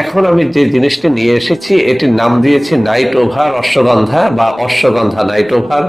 এখন আমি যে জিনিসটি নিয়ে এসেছি, এটির নাম দিয়েছি নাইট ওভার, অশ্বগন্ধা বা অশ্বগন্ধা নাইট ওভার।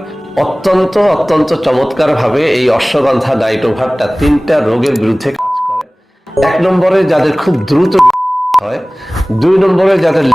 অত্যন্ত অত্যন্ত চমৎকার ভাবে এই অশ্বগন্ধা নাইট ওভারটা তিনটা রোগের বিরুদ্ধে কাজ করে। এক নম্বরে যাদের খুব দ্রুত হয়, দুই নম্বরে যাদের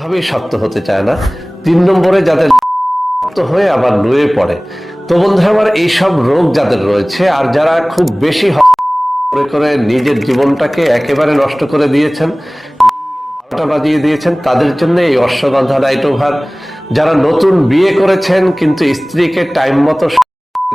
ভাবেই শক্ত হতে চায় না, তিন নম্বরে যাদের শক্ত হয়ে আবার নুয়ে পড়ে। তো বন্ধু আমার এইসব রোগ যাদের রয়েছে আর যারা খুব বেশি করে করে নিজের জীবনটাকে একেবারে নষ্ট করে দিয়েছেন বারোটা বাজিয়ে দিয়েছেন, তাদের জন্য এই অশ্বগন্ধা নাইট ওভার যারা নতুন বিয়ে করেছেন, কিন্তু স্ত্রীকে টাইম মতো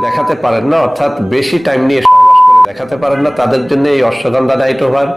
দেখাতে পারেন না, অর্থাৎ বেশি টাইম নিয়ে সহবাস করে দেখাতে পারেন না, তাদের জন্য এই অশ্বগন্ধা নাইট ওভার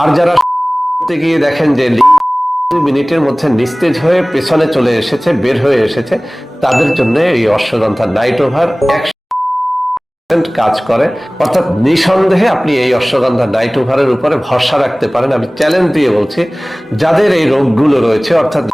আর যারা গিয়ে দেখেন যে মিনিটের মধ্যে নিস্তেজ হয়ে পেছনে চলে এসেছে, বের হয়ে এসেছে, তাদের জন্য এই অশ্বগন্ধা নাইট ওভার এক কাজ করে। অর্থাৎ নিঃসন্দেহে আপনি এই অশ্বগন্ধা নাইট ওভারের উপরে ভরসা রাখতে পারেন। আমি চ্যালেঞ্জ দিয়ে বলছি, যাদের এই রোগগুলো রয়েছে, অর্থাৎ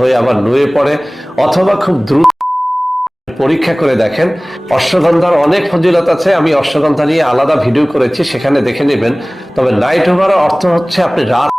হয়ে আবার নুয়ে পড়ে, অথবা খুব দ্রুত পরীক্ষা করে দেখেন, অশ্বগন্ধার অনেক ফজিলত আছে। আমি অশ্বগন্ধা নিয়ে আলাদা ভিডিও করেছি, সেখানে দেখে নেবেন। তবে নাইট ওভার অর্থ হচ্ছে আপনি রাত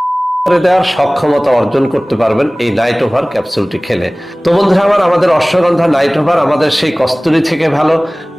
করে দেওয়ার সক্ষমতা অর্জন করতে পারবেন এই নাইট ওভার ক্যাপসুলটি খেলে। তো বন্ধুরা, আমার, আমাদের অশ্বগন্ধা নাইট ওভার আমাদের সেই কস্তুরি থেকে ভালো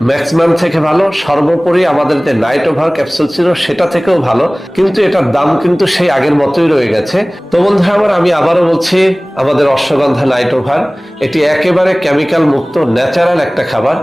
ম্যাক্সিমাম থেকে ভালো, সর্বোপরি আমাদের যে নাইট ওভার ক্যাপসুল ছিল সেটা থেকেও ভালো, কিন্তু এটার দাম কিন্তু সেই আগের মতোই রয়ে গেছে। তো বন্ধুরা, আমার, আমি আবারও বলছি, আমাদের অশ্বগন্ধা নাইট ওভার এটি একেবারে কেমিক্যাল মুক্ত ন্যাচারাল একটা খাবার।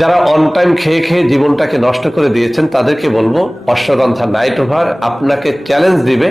যারা অন টাইম খেয়ে খেয়ে জীবনটাকে নষ্ট করে দিয়েছেন, তাদেরকে বলব অশ্বগন্ধা নাইট ওভার আপনাকে চ্যালেঞ্জ দিবে,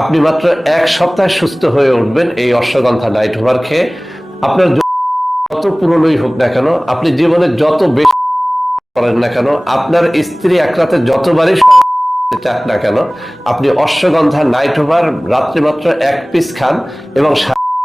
আপনি মাত্র এক সপ্তাহে সুস্থ হয়ে উঠবেন এই অশ্বগন্ধা নাইট ওভার খেয়ে। আপনার যত পুরনোই হোক না কেন, আপনি জীবনে যত বেশি করেন না কেন, আপনার স্ত্রী এক রাতে যতবারই চাক না কেন, আপনি অশ্বগন্ধা নাইট ওভার রাত্রে মাত্র এক পিস খান এবং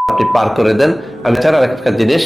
আপনি পার করে দেন। আমি ছাড়া একটা জিনিস,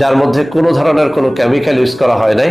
যার মধ্যে কোনো ধরনের কোনো কেমিক্যাল ইউজ করা হয় নাই।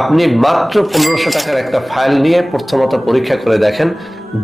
আপনি মাত্র পনেরোশো টাকার একটা ফাইল নিয়ে প্রথমত পরীক্ষা করে দেখেন।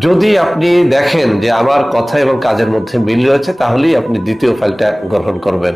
যদি আপনি দেখেন যে আমার কথা এবং কাজের মধ্যে মিল রয়েছে, তাহলেই আপনি দ্বিতীয় ফাইলটা গ্রহণ করবেন।